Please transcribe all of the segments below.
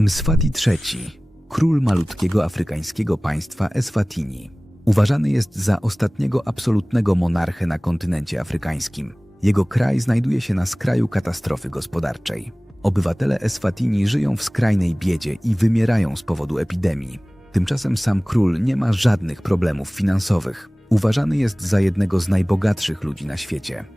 Mswati III, król malutkiego afrykańskiego państwa Eswatini. Uważany jest za ostatniego absolutnego monarchę na kontynencie afrykańskim. Jego kraj znajduje się na skraju katastrofy gospodarczej. Obywatele Eswatini żyją w skrajnej biedzie i wymierają z powodu epidemii. Tymczasem sam król nie ma żadnych problemów finansowych. Uważany jest za jednego z najbogatszych ludzi na świecie.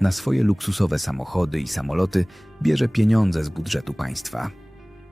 Na swoje luksusowe samochody i samoloty bierze pieniądze z budżetu państwa.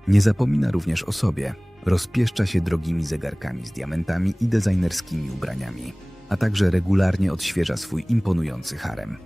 Nie zapomina również o sobie. Rozpieszcza się drogimi zegarkami z diamentami i designerskimi ubraniami, a także regularnie odświeża swój imponujący harem.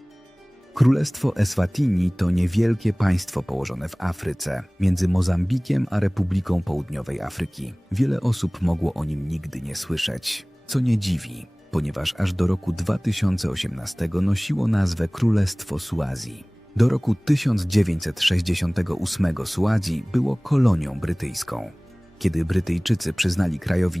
Królestwo Eswatini to niewielkie państwo położone w Afryce, między Mozambikiem a Republiką Południowej Afryki. Wiele osób mogło o nim nigdy nie słyszeć, co nie dziwi, ponieważ aż do roku 2018 nosiło nazwę Królestwo Suazji. Do roku 1968 Suazji było kolonią brytyjską. Kiedy Brytyjczycy przyznali krajowi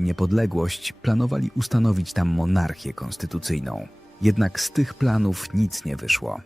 niepodległość, planowali ustanowić tam monarchię konstytucyjną. Jednak z tych planów nic nie wyszło.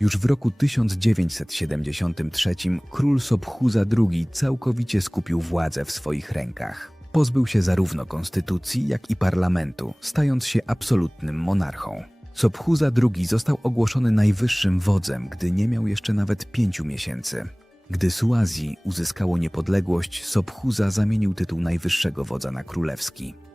Już w roku 1973 król Sobchuza II całkowicie skupił władzę w swoich rękach. Pozbył się zarówno konstytucji, jak i parlamentu, stając się absolutnym monarchą. Sobchuza II został ogłoszony najwyższym wodzem, gdy nie miał jeszcze nawet pięciu miesięcy. Gdy Suazji uzyskało niepodległość, Sobchuza zamienił tytuł najwyższego wodza na królewski.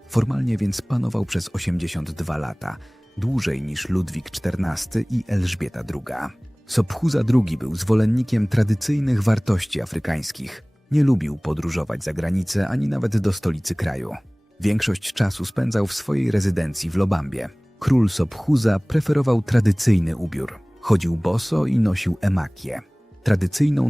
Formalnie więc panował przez 82 lata, dłużej niż Ludwik XIV i Elżbieta II. Sobchuza II był zwolennikiem tradycyjnych wartości afrykańskich. Nie lubił podróżować za granicę ani nawet do stolicy kraju. Większość czasu spędzał w swojej rezydencji w Lobambie. Król Sobchuza preferował tradycyjny ubiór. Chodził boso i nosił emakię, tradycyjną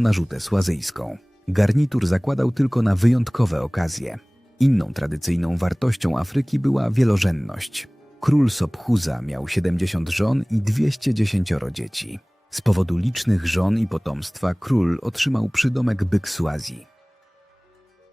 narzutę słazyjską. Garnitur zakładał tylko na wyjątkowe okazje. Inną tradycyjną wartością Afryki była wielożenność. Król Sobchuza miał 70 żon i 210 dzieci. Z powodu licznych żon i potomstwa król otrzymał przydomek Byk Suazji.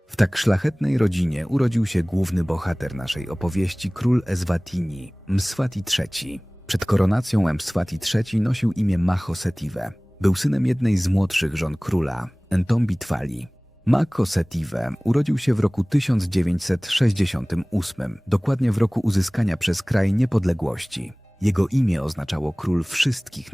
W tak szlachetnej rodzinie urodził się główny bohater naszej opowieści, król Eswatini, Mswati III. Przed koronacją Mswati III nosił imię Maho Setive. Był synem jednej z młodszych żon króla, Entombi Twali. Mako Setive urodził się w roku 1968, dokładnie w roku uzyskania przez kraj niepodległości. Jego imię oznaczało król wszystkich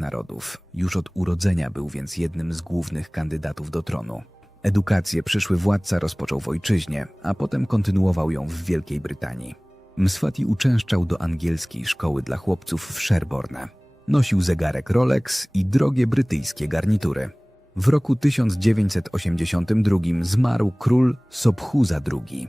narodów. Już od urodzenia był więc jednym z głównych kandydatów do tronu. Edukację przyszły władca rozpoczął w ojczyźnie, a potem kontynuował ją w Wielkiej Brytanii. Mswati uczęszczał do angielskiej szkoły dla chłopców w Sherborne. Nosił zegarek Rolex i drogie brytyjskie garnitury. W roku 1982 zmarł król Sobchuza II.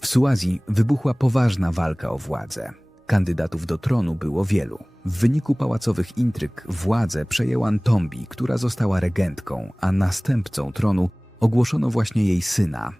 W Suazji wybuchła poważna walka o władzę. Kandydatów do tronu było wielu. W wyniku pałacowych intryg władzę przejęła Ntombi, która została regentką, a następcą tronu ogłoszono właśnie jej syna.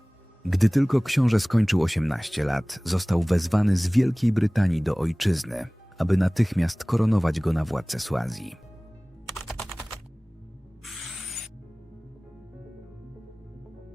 Gdy tylko książę skończył 18 lat, został wezwany z Wielkiej Brytanii do ojczyzny, aby natychmiast koronować go na władcę Suazji.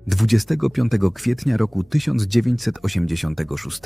25 kwietnia roku 1986,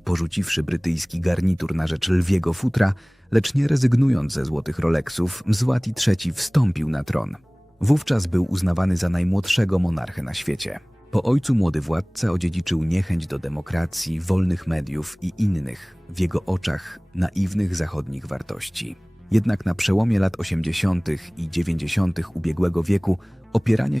porzuciwszy brytyjski garnitur na rzecz lwiego futra, lecz nie rezygnując ze złotych Rolexów, Mzłati III wstąpił na tron. Wówczas był uznawany za najmłodszego monarchę na świecie. Po ojcu młody władca odziedziczył niechęć do demokracji, wolnych mediów i innych, w jego oczach, naiwnych zachodnich wartości. Jednak na przełomie lat 80. i 90. ubiegłego wieku opieranie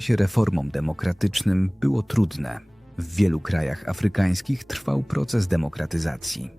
się reformom demokratycznym było trudne. W wielu krajach afrykańskich trwał proces demokratyzacji.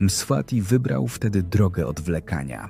Mswati wybrał wtedy drogę odwlekania.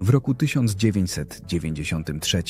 W roku 1993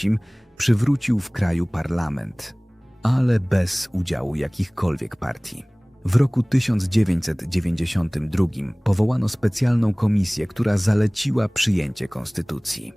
przywrócił w kraju parlament, ale bez udziału jakichkolwiek partii. W roku 1992 powołano specjalną komisję, która zaleciła przyjęcie konstytucji.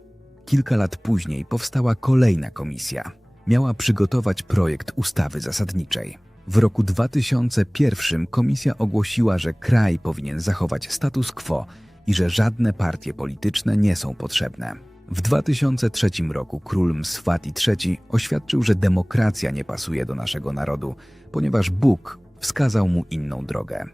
Kilka lat później powstała kolejna komisja. Miała przygotować projekt ustawy zasadniczej. W roku 2001 komisja ogłosiła, że kraj powinien zachować status quo i że żadne partie polityczne nie są potrzebne. W 2003 roku król Mswati III oświadczył, że demokracja nie pasuje do naszego narodu, ponieważ Bóg wskazał mu inną drogę.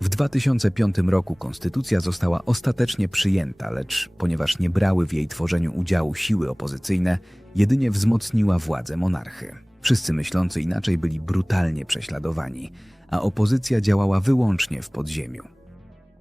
W 2005 roku konstytucja została ostatecznie przyjęta, lecz ponieważ nie brały w jej tworzeniu udziału siły opozycyjne, jedynie wzmocniła władzę monarchy. Wszyscy myślący inaczej byli brutalnie prześladowani, a opozycja działała wyłącznie w podziemiu.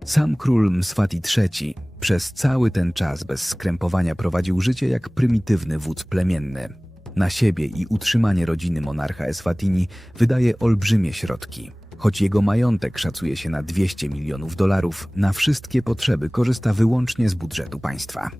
Sam król Mswati III przez cały ten czas bez skrępowania prowadził życie jak prymitywny wódz plemienny. Na siebie i utrzymanie rodziny monarcha Eswatini wydaje olbrzymie środki. Choć jego majątek szacuje się na 200 milionów dolarów, na wszystkie potrzeby korzysta wyłącznie z budżetu państwa.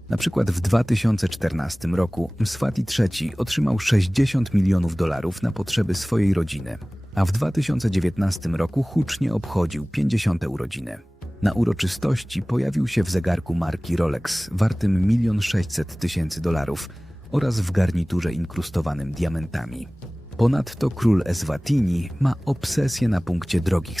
Na przykład w 2014 roku Mswati III otrzymał 60 milionów dolarów na potrzeby swojej rodziny, a w 2019 roku hucznie obchodził 50 urodziny. Na uroczystości pojawił się w zegarku marki Rolex wartym 1 600 tysięcy dolarów oraz w garniturze inkrustowanym diamentami. Ponadto król Eswatini ma obsesję na punkcie drogich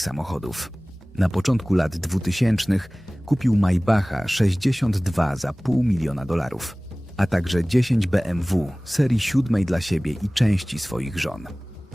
samochodów. Na początku lat 2000 kupił Maybacha 62 za pół miliona dolarów, a także 10 BMW serii siódmej dla siebie i części swoich żon.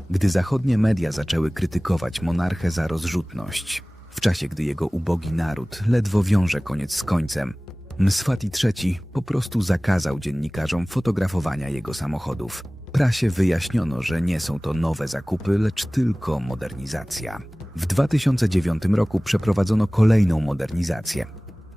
Gdy zachodnie media zaczęły krytykować monarchę za rozrzutność, w czasie gdy jego ubogi naród ledwo wiąże koniec z końcem, Mswati III po prostu zakazał dziennikarzom fotografowania jego samochodów. Prasie wyjaśniono, że nie są to nowe zakupy, lecz tylko modernizacja. W 2009 roku przeprowadzono kolejną modernizację.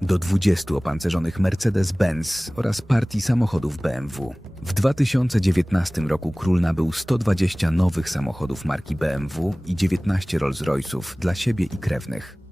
Do 20 opancerzonych Mercedes-Benz oraz partii samochodów BMW. W 2019 roku król nabył 120 nowych samochodów marki BMW i 19 Rolls-Royce'ów dla siebie i krewnych.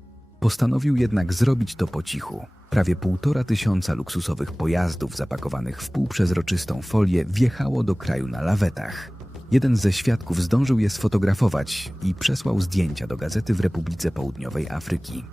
Postanowił jednak zrobić to po cichu. Prawie półtora tysiąca luksusowych pojazdów zapakowanych w półprzezroczystą folię wjechało do kraju na lawetach. Jeden ze świadków zdążył je sfotografować i przesłał zdjęcia do gazety w Republice Południowej Afryki.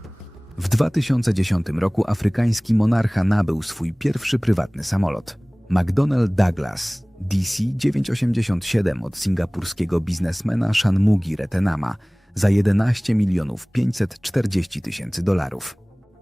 W 2010 roku afrykański monarcha nabył swój pierwszy prywatny samolot. McDonnell Douglas DC-987 od singapurskiego biznesmena Shanmugi Retenama za 11 milionów 540 tysięcy dolarów.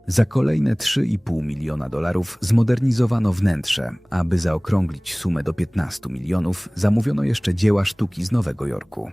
Za kolejne 3,5 miliona dolarów zmodernizowano wnętrze, aby zaokrąglić sumę do 15 milionów, zamówiono jeszcze dzieła sztuki z Nowego Jorku.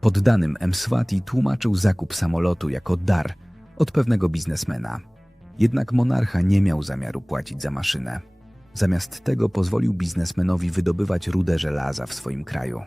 Poddanym Mswati tłumaczył zakup samolotu jako dar od pewnego biznesmena. Jednak monarcha nie miał zamiaru płacić za maszynę. Zamiast tego pozwolił biznesmenowi wydobywać rudę żelaza w swoim kraju.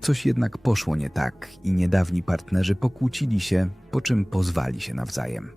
Coś jednak poszło nie tak i niedawni partnerzy pokłócili się, po czym pozwali się nawzajem.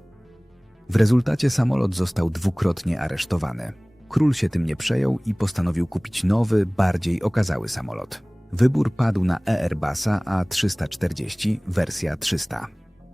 W rezultacie samolot został dwukrotnie aresztowany. Król się tym nie przejął i postanowił kupić nowy, bardziej okazały samolot. Wybór padł na Airbusa A340 wersja 300.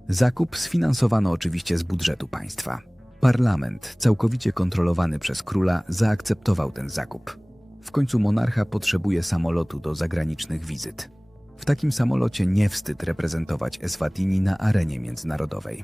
Zakup sfinansowano oczywiście z budżetu państwa. Parlament, całkowicie kontrolowany przez króla, zaakceptował ten zakup. W końcu monarcha potrzebuje samolotu do zagranicznych wizyt. W takim samolocie nie wstyd reprezentować Eswatini na arenie międzynarodowej.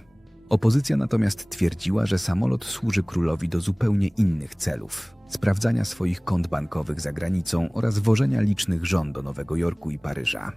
Opozycja natomiast twierdziła, że samolot służy królowi do zupełnie innych celów sprawdzania swoich kont bankowych za granicą oraz wożenia licznych żon do Nowego Jorku i Paryża.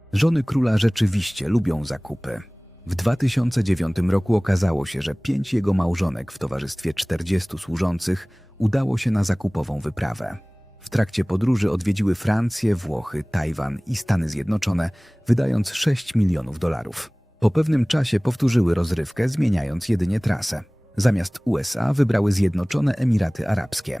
Żony króla rzeczywiście lubią zakupy. W 2009 roku okazało się, że pięć jego małżonek w towarzystwie 40 służących udało się na zakupową wyprawę. W trakcie podróży odwiedziły Francję, Włochy, Tajwan i Stany Zjednoczone, wydając 6 milionów dolarów. Po pewnym czasie powtórzyły rozrywkę, zmieniając jedynie trasę. Zamiast USA wybrały Zjednoczone Emiraty Arabskie.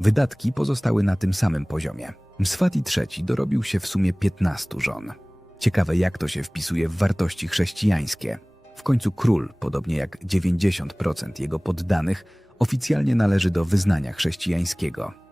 Wydatki pozostały na tym samym poziomie. Mswati III dorobił się w sumie 15 żon. Ciekawe, jak to się wpisuje w wartości chrześcijańskie. W końcu król, podobnie jak 90% jego poddanych, oficjalnie należy do wyznania chrześcijańskiego.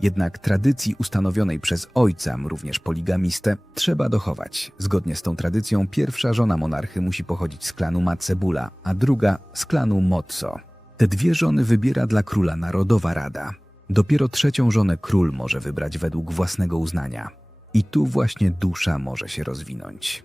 Jednak tradycji ustanowionej przez ojca, również poligamistę, trzeba dochować. Zgodnie z tą tradycją pierwsza żona monarchy musi pochodzić z klanu Matsebula, a druga z klanu Motso. Te dwie żony wybiera dla króla Narodowa Rada. Dopiero trzecią żonę król może wybrać według własnego uznania. I tu właśnie dusza może się rozwinąć.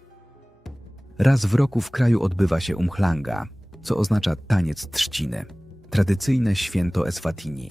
Raz w roku w kraju odbywa się umchlanga, co oznacza taniec trzciny, tradycyjne święto Eswatini.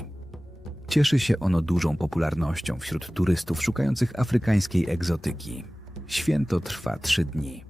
Cieszy się ono dużą popularnością wśród turystów szukających afrykańskiej egzotyki. Święto trwa trzy dni.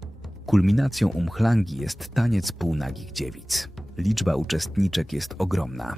Kulminacją umchlangi jest taniec półnagich dziewic. Liczba uczestniczek jest ogromna.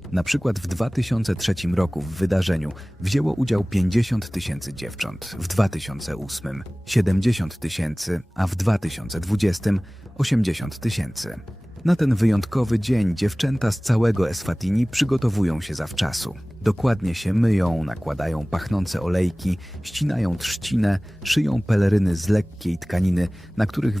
Na przykład w 2003 roku w wydarzeniu wzięło udział 50 tysięcy dziewcząt, w 2008 70 tysięcy, a w 2020 80 tysięcy. Na ten wyjątkowy dzień dziewczęta z całego Eswatini przygotowują się zawczasu. Dokładnie się myją, nakładają pachnące olejki, ścinają trzcinę, szyją peleryny z lekkiej tkaniny, na których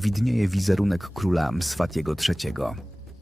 widnieje wizerunek króla Mswatiego III.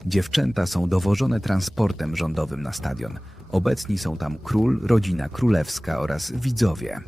Dziewczęta są dowożone transportem rządowym na stadion. Obecni są tam król, rodzina królewska oraz widzowie.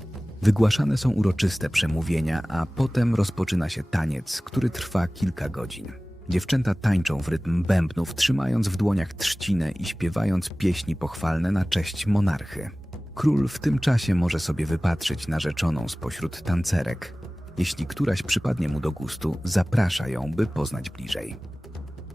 Wygłaszane są uroczyste przemówienia, a potem rozpoczyna się taniec, który trwa kilka godzin. Dziewczęta tańczą w rytm bębnów, trzymając w dłoniach trzcinę i śpiewając pieśni pochwalne na cześć monarchy. Król w tym czasie może sobie wypatrzyć narzeczoną spośród tancerek. Jeśli któraś przypadnie mu do gustu, zaprasza ją, by poznać bliżej.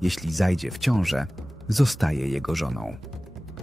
Jeśli zajdzie w ciążę, zostaje jego żoną.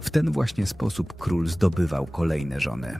W ten właśnie sposób król zdobywał kolejne żony.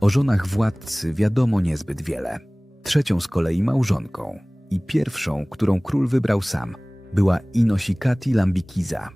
O żonach władcy wiadomo niezbyt wiele. Trzecią z kolei małżonką i pierwszą, którą król wybrał sam, była Inosikati Lambikiza.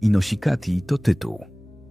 Inosikati to tytuł.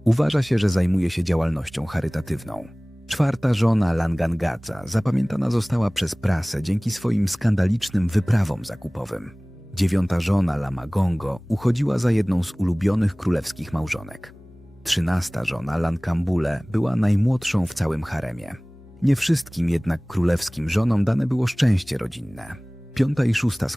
Uważa się, że zajmuje się działalnością charytatywną. Czwarta żona Langangadza zapamiętana została przez prasę dzięki swoim skandalicznym wyprawom zakupowym. Dziewiąta żona Lamagongo uchodziła za jedną z ulubionych królewskich małżonek. Trzynasta żona Lankambule była najmłodszą w całym haremie. Nie wszystkim jednak królewskim żonom dane było szczęście rodzinne. Piąta i szósta z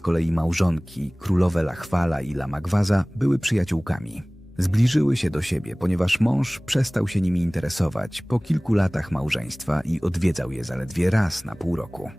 kolei małżonki, królowe Lachwala i Lamagwaza, były przyjaciółkami. Zbliżyły się do siebie, ponieważ mąż przestał się nimi interesować po kilku latach małżeństwa i odwiedzał je zaledwie raz na pół roku.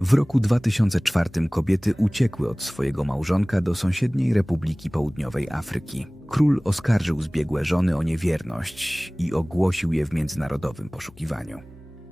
W roku 2004 kobiety uciekły od swojego małżonka do sąsiedniej Republiki Południowej Afryki. Król oskarżył zbiegłe żony o niewierność i ogłosił je w międzynarodowym poszukiwaniu.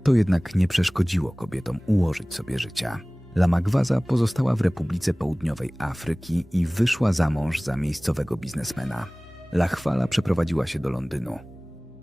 To jednak nie przeszkodziło kobietom ułożyć sobie życia. Lamagwaza pozostała w Republice Południowej Afryki i wyszła za mąż za miejscowego biznesmena. Lachwala przeprowadziła się do Londynu.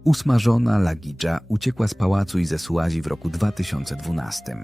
Ósma żona Lagidża uciekła z pałacu i ze Suazji w roku 2012.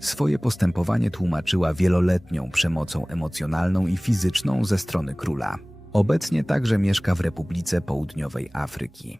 Swoje postępowanie tłumaczyła wieloletnią przemocą emocjonalną i fizyczną ze strony króla. Obecnie także mieszka w Republice Południowej Afryki.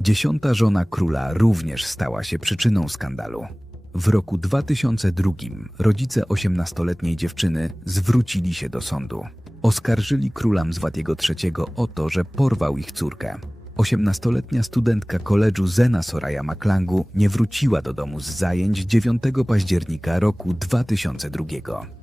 Dziesiąta żona króla również stała się przyczyną skandalu. W roku 2002 rodzice 18-letniej dziewczyny zwrócili się do sądu. Oskarżyli króla Mzwatiego III o to, że porwał ich córkę. 18-letnia studentka koledżu Zena Soraya Maklangu nie wróciła do domu z zajęć 9 października roku 2002.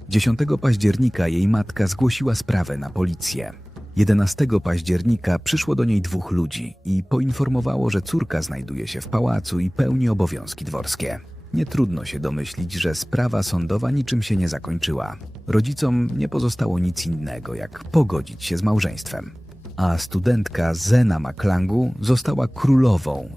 10 października jej matka zgłosiła sprawę na policję. 11 października przyszło do niej dwóch ludzi i poinformowało, że córka znajduje się w pałacu i pełni obowiązki dworskie. Nie trudno się domyślić, że sprawa sądowa niczym się nie zakończyła. Rodzicom nie pozostało nic innego, jak pogodzić się z małżeństwem. A studentka Zena Maklangu została królową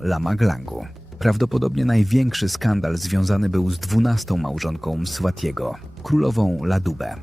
Lamaglangu. Prawdopodobnie największy skandal związany był z dwunastą małżonką Mswatiego, królową Ladubę.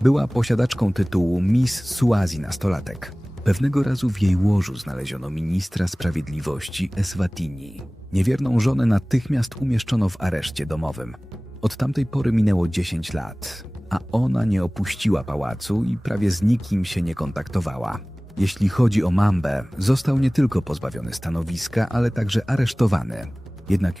Była posiadaczką tytułu Miss Suazji nastolatek. Pewnego razu w jej łożu znaleziono ministra sprawiedliwości Eswatini. Niewierną żonę natychmiast umieszczono w areszcie domowym. Od tamtej pory minęło 10 lat, a ona nie opuściła pałacu i prawie z nikim się nie kontaktowała. Jeśli chodzi o Mambę, został nie tylko pozbawiony stanowiska, ale także aresztowany. Jednak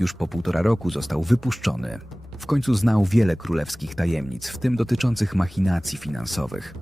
już po półtora roku został wypuszczony. W końcu znał wiele królewskich tajemnic, w tym dotyczących machinacji finansowych.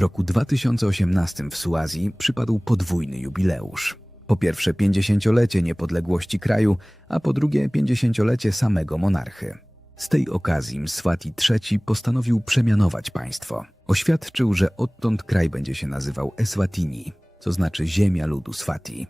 Roku 2018 w Suazji przypadł podwójny jubileusz. Po pierwsze 50-lecie niepodległości kraju, a po drugie 50-lecie samego monarchy. Z tej okazji Mswati III postanowił przemianować państwo. Oświadczył, że odtąd kraj będzie się nazywał Eswatini, co znaczy ziemia ludu Swati.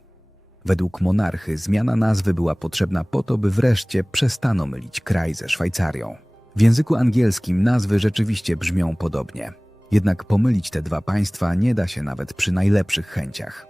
Według monarchy zmiana nazwy była potrzebna po to, by wreszcie przestano mylić kraj ze Szwajcarią. W języku angielskim nazwy rzeczywiście brzmią podobnie. Jednak pomylić te dwa państwa nie da się nawet przy najlepszych chęciach.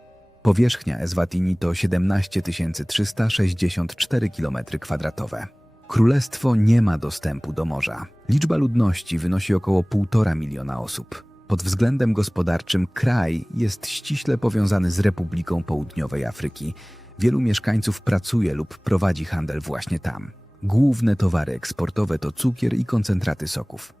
Powierzchnia Eswatini to 17 364 km2. Królestwo nie ma dostępu do morza. Liczba ludności wynosi około 1,5 miliona osób. Pod względem gospodarczym kraj jest ściśle powiązany z Republiką Południowej Afryki. Wielu mieszkańców pracuje lub prowadzi handel właśnie tam. Główne towary eksportowe to cukier i koncentraty soków.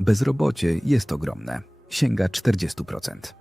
Bezrobocie jest ogromne, sięga 40%.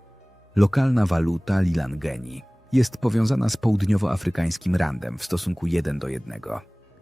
Lokalna waluta Lilangeni jest powiązana z południowoafrykańskim randem w stosunku 1 do 1.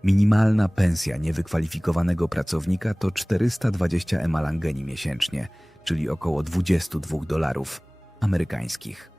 Minimalna pensja niewykwalifikowanego pracownika to 420 emalangeni miesięcznie, czyli około 22 dolarów amerykańskich.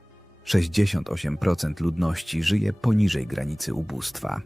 68% ludności żyje poniżej granicy ubóstwa.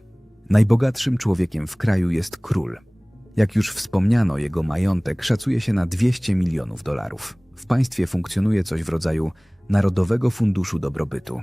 Najbogatszym człowiekiem w kraju jest król. Jak już wspomniano, jego majątek szacuje się na 200 milionów dolarów. W państwie funkcjonuje coś w rodzaju Narodowego Funduszu Dobrobytu.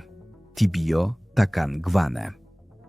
Tibio Takan Gwane.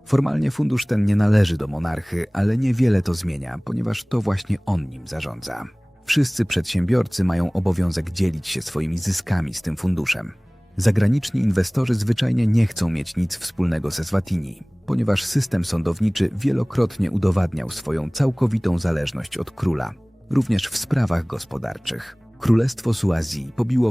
Formalnie fundusz ten nie należy do monarchy, ale niewiele to zmienia, ponieważ to właśnie on nim zarządza. Wszyscy przedsiębiorcy mają obowiązek dzielić się swoimi zyskami z tym funduszem. Zagraniczni inwestorzy zwyczajnie nie chcą mieć nic wspólnego ze Swatini, ponieważ system sądowniczy wielokrotnie udowadniał swoją całkowitą zależność od króla, również w sprawach gospodarczych. Królestwo Suazji pobiło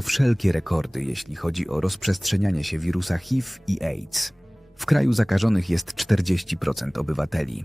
wszelkie rekordy, jeśli chodzi o rozprzestrzenianie się wirusa HIV i AIDS. W kraju zakażonych jest 40% obywateli.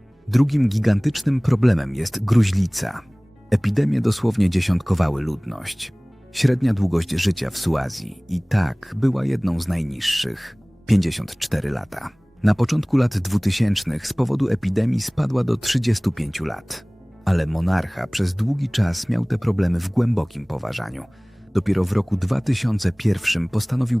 Drugim gigantycznym problemem jest gruźlica. Epidemie dosłownie dziesiątkowały ludność. Średnia długość życia w Suazji i tak była jedną z najniższych 54 lata. Na początku lat 2000 z powodu epidemii spadła do 35 lat. Ale monarcha przez długi czas miał te problemy w głębokim poważaniu. Dopiero w roku 2001 postanowił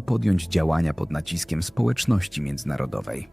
podjąć działania pod naciskiem społeczności międzynarodowej.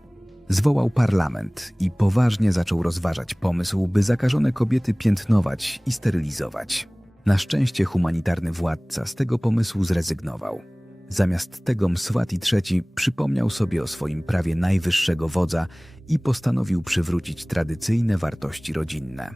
Zwołał parlament i poważnie zaczął rozważać pomysł, by zakażone kobiety piętnować i sterylizować. Na szczęście humanitarny władca z tego pomysłu zrezygnował. Zamiast tego Mswati III przypomniał sobie o swoim prawie najwyższego wodza i postanowił przywrócić tradycyjne wartości rodzinne.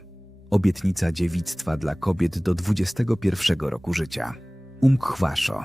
Obietnica dziewictwa dla kobiet do 21 roku życia. Umkhwaszo.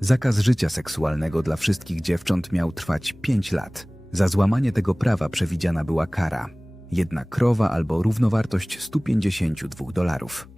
Zakaz życia seksualnego dla wszystkich dziewcząt miał trwać 5 lat. Za złamanie tego prawa przewidziana była kara. Jedna krowa albo równowartość 152 dolarów.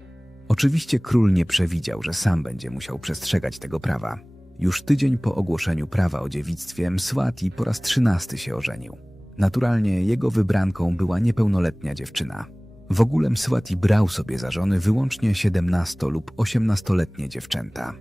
Oczywiście król nie przewidział, że sam będzie musiał przestrzegać tego prawa. Już tydzień po ogłoszeniu prawa o dziewictwie Mswati po raz trzynasty się ożenił. Naturalnie jego wybranką była niepełnoletnia dziewczyna. W ogóle Mswati brał sobie za żony wyłącznie 17 lub 18-letnie dziewczęta.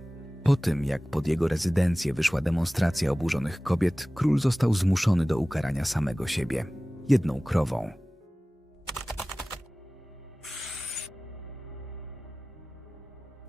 Po tym, jak pod jego rezydencję wyszła demonstracja oburzonych kobiet, król został zmuszony do ukarania samego siebie jedną krową.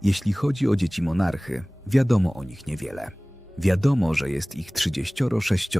Jeśli chodzi o dzieci monarchy, wiadomo o nich niewiele. Wiadomo, że jest ich 36,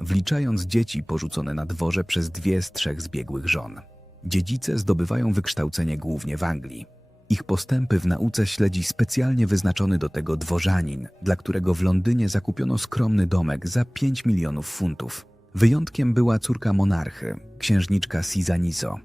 wliczając dzieci porzucone na dworze przez dwie z trzech zbiegłych żon. Dziedzice zdobywają wykształcenie głównie w Anglii. Ich postępy w nauce śledzi specjalnie wyznaczony do tego dworzanin, dla którego w Londynie zakupiono skromny domek za 5 milionów funtów. Wyjątkiem była córka monarchy, księżniczka Sizaniso.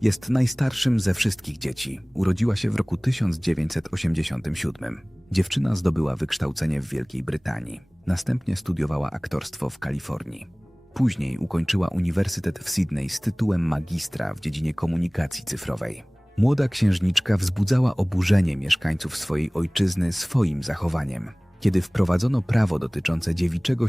Jest najstarszym ze wszystkich dzieci. Urodziła się w roku 1987. Dziewczyna zdobyła wykształcenie w Wielkiej Brytanii. Następnie studiowała aktorstwo w Kalifornii. Później ukończyła uniwersytet w Sydney z tytułem magistra w dziedzinie komunikacji cyfrowej. Młoda księżniczka wzbudzała oburzenie mieszkańców swojej ojczyzny swoim zachowaniem. Kiedy wprowadzono prawo dotyczące dziewiczego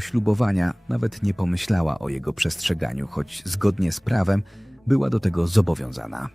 ślubowania, nawet nie pomyślała o jego przestrzeganiu, choć zgodnie z prawem była do tego zobowiązana.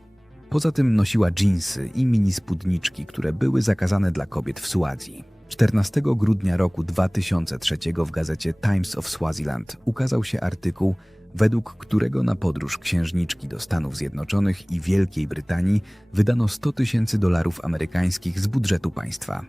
Poza tym nosiła dżinsy i mini spódniczki, które były zakazane dla kobiet w Suazji. 14 grudnia roku 2003 w gazecie Times of Swaziland ukazał się artykuł, według którego na podróż księżniczki do Stanów Zjednoczonych i Wielkiej Brytanii wydano 100 tysięcy dolarów amerykańskich z budżetu państwa.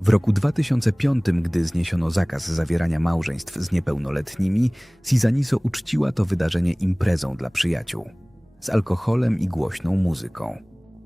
W roku 2005, gdy zniesiono zakaz zawierania małżeństw z niepełnoletnimi, Sizaniso uczciła to wydarzenie imprezą dla przyjaciół. Z alkoholem i głośną muzyką.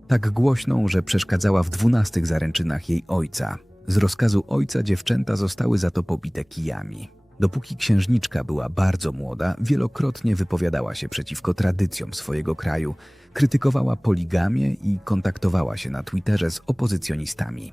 Tak głośną, że przeszkadzała w dwunastych zaręczynach jej ojca. Z rozkazu ojca dziewczęta zostały za to pobite kijami. Dopóki księżniczka była bardzo młoda, wielokrotnie wypowiadała się przeciwko tradycjom swojego kraju, krytykowała poligamię i kontaktowała się na Twitterze z opozycjonistami.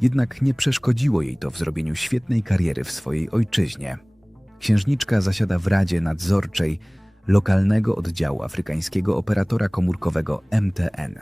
Jednak nie przeszkodziło jej to w zrobieniu świetnej kariery w swojej ojczyźnie. Księżniczka zasiada w Radzie Nadzorczej lokalnego oddziału afrykańskiego operatora komórkowego MTN.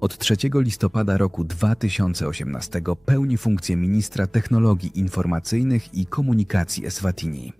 Od 3 listopada roku 2018 pełni funkcję ministra technologii informacyjnych i komunikacji Eswatini.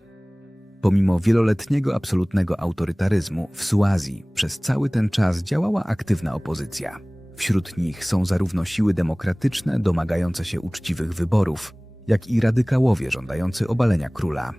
Pomimo wieloletniego absolutnego autorytaryzmu w Suazji przez cały ten czas działała aktywna opozycja. Wśród nich są zarówno siły demokratyczne domagające się uczciwych wyborów, jak i radykałowie żądający obalenia króla.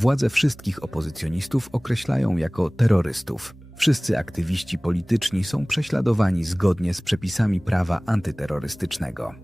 Władze wszystkich opozycjonistów określają jako terrorystów. Wszyscy aktywiści polityczni są prześladowani zgodnie z przepisami prawa antyterrorystycznego.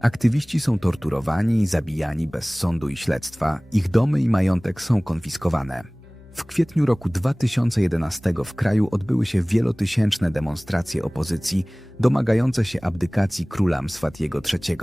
Aktywiści są torturowani i zabijani bez sądu i śledztwa, ich domy i majątek są konfiskowane. W kwietniu roku 2011 w kraju odbyły się wielotysięczne demonstracje opozycji domagające się abdykacji króla Mswatiego III.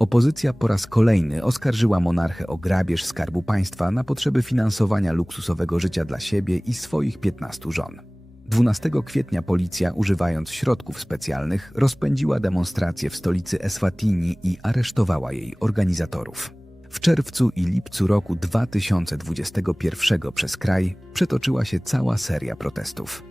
Opozycja po raz kolejny oskarżyła monarchę o grabież skarbu państwa na potrzeby finansowania luksusowego życia dla siebie i swoich 15 żon. 12 kwietnia policja, używając środków specjalnych, rozpędziła demonstrację w stolicy Eswatini i aresztowała jej organizatorów. W czerwcu i lipcu roku 2021 przez kraj przetoczyła się cała seria protestów.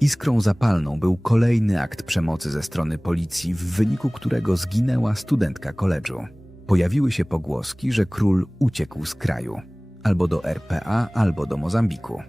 Iskrą zapalną był kolejny akt przemocy ze strony policji, w wyniku którego zginęła studentka koledżu. Pojawiły się pogłoski, że król uciekł z kraju albo do RPA, albo do Mozambiku.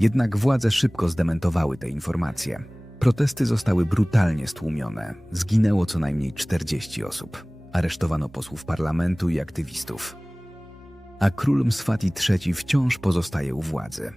Jednak władze szybko zdementowały te informacje. Protesty zostały brutalnie stłumione. Zginęło co najmniej 40 osób. Aresztowano posłów parlamentu i aktywistów. A król Mswati III wciąż pozostaje u władzy.